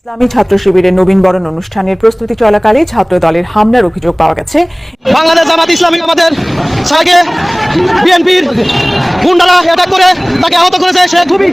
ইসলামী ছাত্র শিবিরের নবীন বরণ অনুষ্ঠানের প্রস্তুতি চলাকালে ছাত্র দলের হামলার অভিযোগ পাওয়া গেছে। বাংলাদেশ জামাত ইসলামী আমাদের সাইকে বিএনপির গুন্ডারা অ্যাটাক করে তাকে আহত করেছে। সে খুবই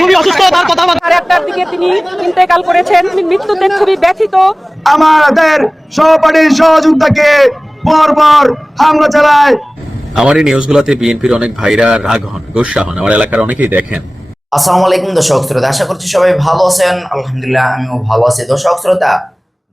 খুবই অসুস্থ তার কথা আমার সাড়ে আটটার দিকে তিনি ইন্তেকাল করেছেন। তিনি মৃত্যুতে খুবই ব্যথিত। আমাদের সহপাঠী সহযোদ্ধাকে পরপর হামলা চালায়। আমার এই নিউজগুলোতে বিএনপির অনেক ভাইরা রাগ হন গোসা হন। আমার এলাকার অনেকেই দেখেন। আসসালামু আলাইকুম দর্শক শ্রোতা, আশা করছি সবাই ভালো আছেন। আলহামদুলিল্লাহ, আমিও ভালো আছি। দর্শক শ্রোতা,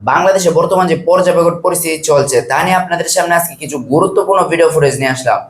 বাংলাদেশে বর্তমান যে পর্যাপেক্ষক পরিস্থিতি চলছে, তা নিয়ে আপনাদের সামনে আজকে কিছু গুরুত্বপূর্ণ ভিডিও ফুটেজ নিয়ে আসলাম,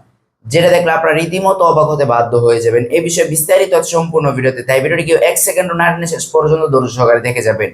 যেটা দেখলে আপনারা রীতিমতো অবাক হতে বাধ্য হয়ে যাবেন। এই বিষয়ে বিস্তারিত সম্পূর্ণ ভিডিওতে, তাই ভিডিওটি কেউ এক সেকেন্ড না টেনে শেষ পর্যন্ত দূর সহকারে দেখে যাবেন।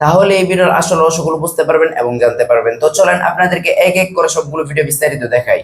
তাহলে এই ভিডিওর আসল রহস্যগুলো বুঝতে পারবেন এবং জানতে পারবেন। তো চলেন আপনাদেরকে এক এক করে সবগুলো ভিডিও বিস্তারিত দেখাই।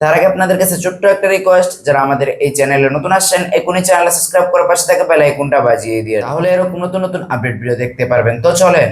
তার আগে আপনাদের কাছে ছোট্ট একটা রিকোয়েস্ট যারা আমাদের এই চ্যানেলে নতুন আসছেন, এখনই চ্যানেল সাবস্ক্রাইব করে পাশে থাকা বেল আইকনটা বাজিয়ে দিয়ে তাহলে এরকম নতুন নতুন আপডেট ভিডিও দেখতে পারবেন। তো চলেন।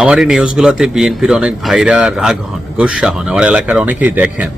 আমার এই নিউজগুলোতে বিএনপির অনেক ভাইরা রাগ হন, গোসা হন, আমার এলাকার অনেকেই দেখেন।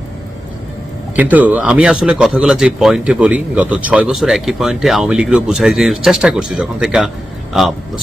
কিন্তু আমি আসলে কথাগুলো যে পয়েন্টে বলি, গত ছয় বছর একই পয়েন্টে আওয়ামী লীগেরও বুঝাই চেষ্টা করছি, যখন থেকে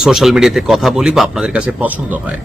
সোশ্যাল মিডিয়াতে কথা বলি বা আপনাদের কাছে পছন্দ হয়।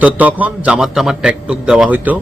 তো তখন জামাত টামার ট্যাকটুক দেওয়া হইতো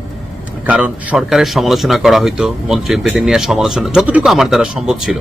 কারণ সরকারের সমালোচনা করা হইতো, মন্ত্রী এমপিদের নিয়ে সমালোচনা, যতটুকু আমার দ্বারা সম্ভব ছিল।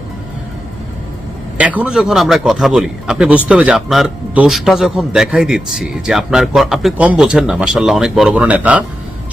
এখনও যখন আমরা কথা বলি, আপনি বুঝতে হবে যে আপনার দোষটা যখন দেখাই দিচ্ছি, যে আপনার আপনি কম বোঝেন না মাসাল্লাহ অনেক বড় বড় নেতা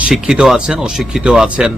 শিক্ষিত আছেন, অশিক্ষিত আছেন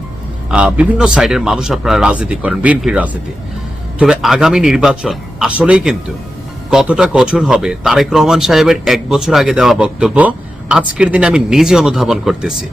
বিভিন্ন সাইডের মানুষ আপনারা রাজনীতি করেন, বিএনপির রাজনীতি। তবে আগামী নির্বাচন আসলেই কিন্তু কতটা কঠোর হবে, তারেক রহমান সাহেবের এক বছর আগে দেওয়া বক্তব্য, আজকের দিনে আমি নিজে অনুধাবন করতেছি।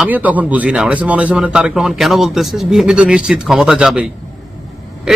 আমিও তখন বুঝি না। আমার মনে হয়েছে মানে তারেক রহমান কেন বলতেছে? বিএনপি তো নিশ্চিত, ক্ষমতা যাবেই।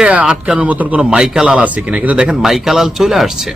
এ আটকানোর মতন কোন মাইকালাল আছে কিনা? কিন্তু দেখেন মাইকালাল চলে আসছে।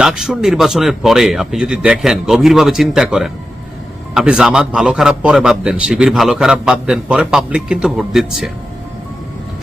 ডাকসুর নির্বাচনের পরে আপনি যদি দেখেন, গভীরভাবে চিন্তা করেন, আপনি জামাত ভালো খারাপ পরে বাদ দেন, শিবির ভালো খারাপ বাদ দেন, পরে পাবলিক কিন্তু ভোট দিচ্ছে।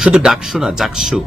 শুধু ডাকসু না জাকসু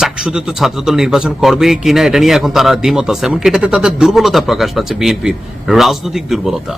চাকসুতে তো ছাত্রদল নির্বাচন করবে কিনা, এটা নিয়ে এখন তারা দ্বিমত আছে। এমনকি এটাতে তাদের দুর্বলতা প্রকাশ পাচ্ছে বিএনপির, রাজনৈতিক দুর্বলতা।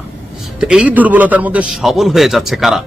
তো এই দুর্বলতার মধ্যে সবল হয়ে যাচ্ছে কারা?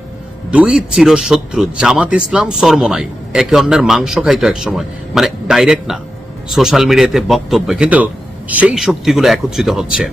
দুই চিরশত্রু, জামাত ইসলাম, সরমনাই। একে অন্যের মাংস খাইতো এক সময়। মানে ডাইরেক্ট না সোশ্যাল মিডিয়াতে বক্তব্য। কিন্তু সেই শক্তিগুলো একত্রিত হচ্ছে।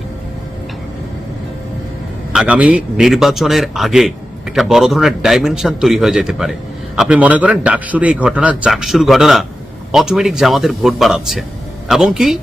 আগামী নির্বাচনের আগে একটা বড় ধরনের ডাইমেনশন তৈরি হয়ে যেতে পারে। আপনি মনে করেন ডাকসুর এই ঘটনা, জাকসুর ঘটনা অটোমেটিক জামাতের ভোট বাড়াচ্ছে। এবং কি?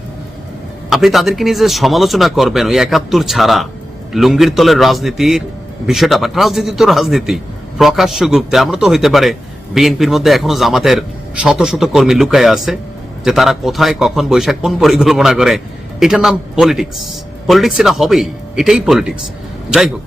আপনি তাদেরকে নিয়ে যে সমালোচনা করবেন, ওই একাত্তর ছাড়া লুঙ্গির তলের রাজনীতির বিষয়টা বা রাজনীতি তো রাজনীতি। প্রকাশ্য গুপ্তে, আমরা তো হইতে পারে বিএনপির মধ্যে এখনও জামাতের শত শত কর্মী লুকায় আছে, যে তারা কোথায়, কখন, বৈশাখ, কোন পরিকল্পনা করে, এটার নাম পলিটিক্স পলিটিক্স এটা হবেই, এটাই পলিটিক্স যাই হোক,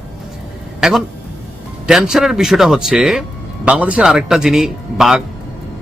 এখন টেনশনের বিষয়টা হচ্ছে, বাংলাদেশের আরেকটা যিনি বাঘ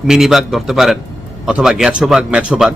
মিনি বাঘ ধরতে পারেন অথবা গ্যাছো বাঘ ম্যাছো বাঘ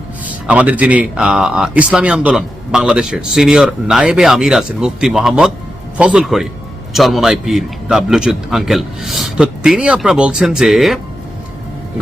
আমাদের যিনি ইসলামী আন্দোলন, বাংলাদেশের সিনিয়র নায়েবে আমির আছেন মুফতি মোহাম্মদ ফজল করিম, চর্মনাই পীর দা ব্লুটুথ আঙ্কেল। তো তিনি আপনারা বলছেন যে,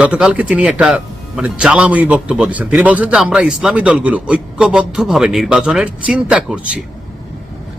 গতকালকে তিনি একটা মানে জ্বালাময়ী বক্তব্য দিচ্ছেন তিনি বলছেন যে, আমরা ইসলামী দলগুলো ঐক্যবদ্ধভাবে নির্বাচনের চিন্তা করছি।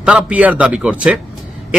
তারা পিআর দাবি করছে।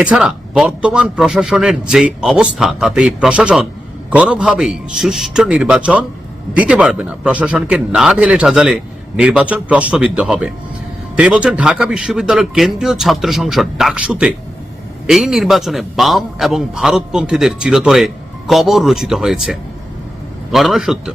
এছাড়া বর্তমান প্রশাসনের যে অবস্থা তাতে প্রশাসন কোনোভাবেই সুষ্ঠু নির্বাচন দিতে পারবে না। প্রশাসনকে না ঢেলে সাজালে নির্বাচন প্রশ্নবিদ্ধ হবে। তিনি বলছেন, ঢাকা বিশ্ববিদ্যালয়ের কেন্দ্রীয় ছাত্র সংসদ ডাকসুতে এই নির্বাচনে বাম এবং ভারতপন্থীদের চিরতরে কবর রচিত হয়েছে। ঘটনা সত্য,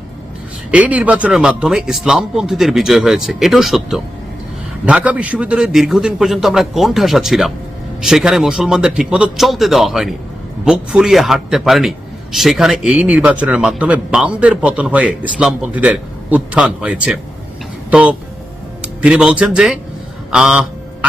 এই নির্বাচনের মাধ্যমে ইসলামপন্থীদের বিজয় হয়েছে। এটাও সত্য। ঢাকা বিশ্ববিদ্যালয়ে দীর্ঘদিন পর্যন্ত আমরা কোন ঠাসা ছিলাম। সেখানে মুসলমানদের ঠিকমতো চলতে দেওয়া হয়নি। বুক ফুলিয়ে হাঁটতে পারেনি। সেখানে এই নির্বাচনের মাধ্যমে বামদের পতন হয়ে ইসলামপন্থীদের উত্থান হয়েছে। তো তিনি বলছেন যে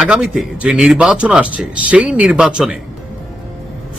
আগামীতে যে নির্বাচন আসছে, সেই নির্বাচনে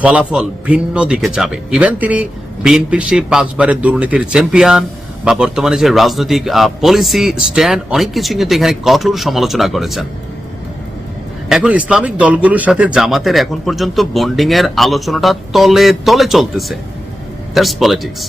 ফলাফল ভিন্ন দিকে যাবে। ইভেন তিনি বিএনপির সেই পাঁচবারের দুর্নীতির চ্যাম্পিয়ন বা বর্তমানে যে রাজনৈতিক পলিসি স্ট্যান্ড অনেক কিছু কিন্তু এখানে কঠোর সমালোচনা করেছেন। এখন ইসলামিক দলগুলোর সাথে জামাতের এখন পর্যন্ত বন্ডিং এর আলোচনাটা তলে তলে চলতেছে। দ্যাটস পলিটিক্স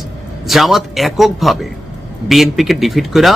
জামাত এককভাবে বিএনপিকে ডিফিট করা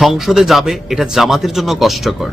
সংসদে যাবে, এটা জামাতের জন্য কষ্টকর।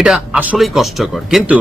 এটা আসলেই কষ্টকর। কিন্তু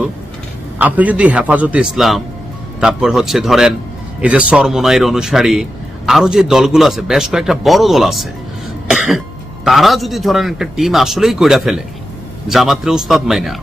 আপনি যদি হেফাজতে ইসলাম, তারপর হচ্ছে ধরেন এই যে সরমনাইয়ের অনুসারী, আরও যে দলগুলো আছে, বেশ কয়েকটা বড় দল আছে, তারা যদি ধরেন একটা টিম আসলেই কইরা ফেলে, জামাত্রে উস্তাদ মাইনা,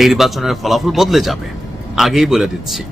নির্বাচনের ফলাফল বদলে যাবে। আগেই বলে দিচ্ছি।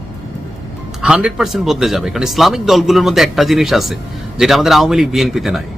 হান্ড্রেড পার্সেন্ট বদলে যাবে, কারণ ইসলামিক দলগুলোর মধ্যে একটা জিনিস আছে, যেটা আমাদের আওয়ামী লীগ বিএনপিতে নাই।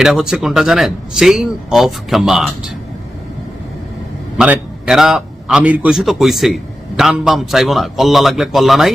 এটা হচ্ছে কোনটা জানেন? চেইন অফ কমান্ড মানে এরা আমির কইছে তো কইছেই, ডান বাম চাইব না, কল্লা লাগলে কল্লা নাই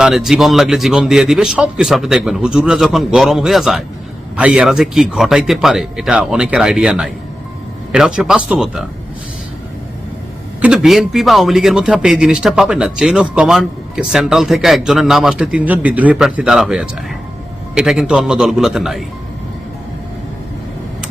মানে জীবন লাগলে জীবন দিয়ে দিবে, সবকিছু আপনি দেখবেন। হুজুররা যখন গরম হয়ে যায়, ভাই, এরা যে কি ঘটাইতে পারে, এটা অনেকের আইডিয়া নাই। এটা হচ্ছে বাস্তবতা। কিন্তু বিএনপি বা আওয়ামী লীগের মধ্যে আপনি এই জিনিসটা পাবেন না। চেইন অফ কমান্ড সেন্ট্রাল থেকে একজনের নাম আসলে তিনজন বিদ্রোহী প্রার্থী দ্বারা হয়ে যায়। এটা কিন্তু অন্য দলগুলোতে নাই।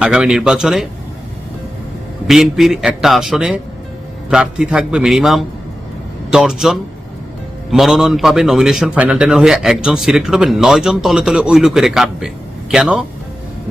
আগামী নির্বাচনে বিএনপির একটা আসনে প্রার্থী থাকবে মিনিমাম দশজন। মনোনয়ন পাবে নমিনেশন ফাইনাল টেনের হয়ে একজন সিলেক্টেড হবে নয় জন তলে তলে ওই লোকেরে কাটবে। কেন?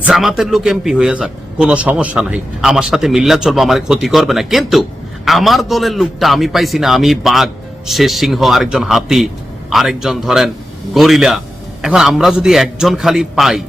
জামাতের লোক এমপি হয়ে যাক, কোনো সমস্যা নাই। আমার সাথে মিল্লা চলবে, আমার ক্ষতি করবে না। কিন্তু আমার দলের লোকটা আমি পাইছি না, আমি বাঘ, সে সিংহ, আরেকজন হাতি, আরেকজন ধরেন গরিলা। এখন আমরা যদি একজন খালি পাই,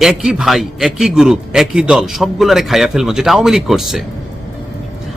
একই ভাই, একই গ্রুপ, একই দল, সবগুলারে খাইয়া ফেলব, যেটা আওয়ামী লীগ করছে।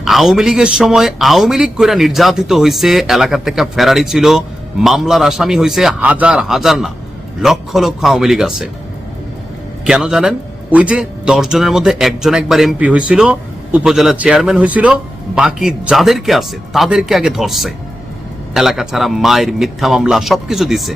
আওয়ামী লীগের সময় আওয়ামী লীগ কইরা নির্যাতিত হয়েছে এলাকা থেকে ফেরারি ছিল, মামলার আসামি হয়েছে হাজার হাজার না, লক্ষ লক্ষ আওয়ামী লীগ আছে। কেন জানেন? ওই যে দশ জনের মধ্যে একজন একবার এমপি হয়েছিল উপজেলা চেয়ারম্যান হয়েছিল বাকি যাদেরকে আছে, তাদেরকে আগে ধরছে। এলাকা ছাড়া মায়ের মিথ্যা মামলা সবকিছু দিছে।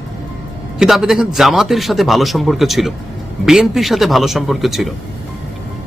কিন্তু আপনি দেখেন, জামাতের সাথে ভালো সম্পর্ক ছিল, বিএনপির সাথে ভালো সম্পর্ক ছিল।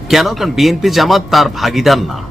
কেন? কারণ বিএনপি জামাত তার ভাগিদার না।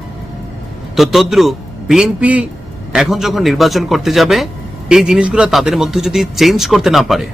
তো তদ্রু, বিএনপি এখন যখন নির্বাচন করতে যাবে, এই জিনিসগুলো তাদের মধ্যে যদি চেঞ্জ করতে না পারে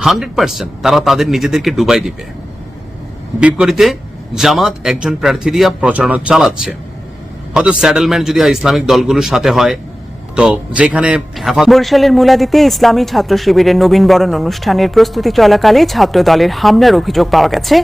হান্ড্রেড পার্সেন্ট তারা তাদের নিজেদেরকে ডুবাই দিবে। বিপরীতে, জামাত একজন প্রার্থী দিয়া প্রচারণা চালাচ্ছে। হয়তো স্যাটেলমেন্ট যদি ইসলামিক দলগুলোর সাথে হয় তো যেখানে বরিশালের মুলাদিতে ইসলামী ছাত্র শিবিরের নবীন বরণ অনুষ্ঠানের প্রস্তুতি চলাকালে ছাত্র দলের হামলার অভিযোগ পাওয়া গেছে।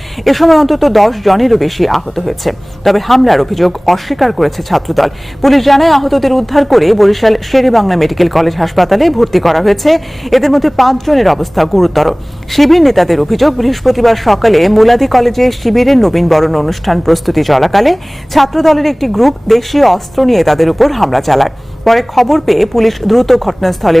এ সময় অন্তত দশ জনেরও বেশি আহত হয়েছে। তবে হামলার অভিযোগ অস্বীকার করেছে ছাত্রদল। পুলিশ জানায় আহতদের উদ্ধার করে বরিশাল শেরেবাংলা মেডিকেল কলেজ হাসপাতালে ভর্তি করা হয়েছে। এদের মধ্যে পাঁচ জনের অবস্থা গুরুতর। শিবির নেতাদের অভিযোগ, বৃহস্পতিবার সকালে মুলাদি কলেজে শিবিরের নবীন বরণ অনুষ্ঠান প্রস্তুতি চলাকালে ছাত্রদলের একটি গ্রুপ দেশীয় অস্ত্র নিয়ে তাদের উপর হামলা চালায়। পরে খবর পেয়ে পুলিশ দ্রুত ঘটনাস্থলে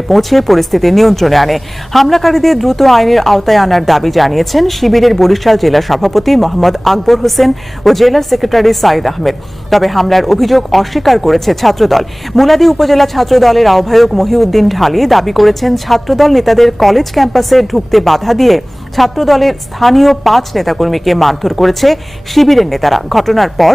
পৌঁছে পরিস্থিতি নিয়ন্ত্রণে আনে। হামলাকারীদের দ্রুত আইনের আওতায় আনার দাবি জানিয়েছেন শিবিরের বরিশাল জেলা সভাপতি মোহাম্মদ আকবর হোসেন ও জেলার সেক্রেটারি সাইদ আহমেদ। তবে হামলার অভিযোগ অস্বীকার করেছে ছাত্রদল। মুলাদি উপজেলা ছাত্রদলের আহ্বায়ক মহিউদ্দিন ঢালি দাবি করেছেন, ছাত্রদল নেতাদের কলেজ ক্যাম্পাসে ঢুকতে বাধা দিয়ে ছাত্রদলের স্থানীয় পাঁচ নেতাকর্মীকে মারধর করেছে শিবিরের নেতারা। ঘটনার পর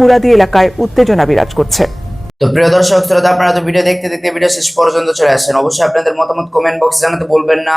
মুরাদি এলাকায় উত্তেজনা বিরাজ করছে। তো প্রিয় দর্শক, শ্রোতা, আপনারা তো ভিডিও দেখতে দেখতে ভিডিও শেষ পর্যন্ত চলে আসছেন। অবশ্যই আপনাদের মতামত কমেন্ট বক্সে জানাতে বলবেন না।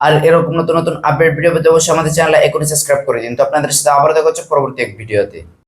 আর এরকম নতুন নতুন আপডেট ভিডিও পেতে অবশ্যই আমাদের চ্যানেল এখনই সাবস্ক্রাইব করে দিন। তো আপনাদের সাথে আবার দেখা হচ্ছে পরবর্তী এক ভিডিওতে।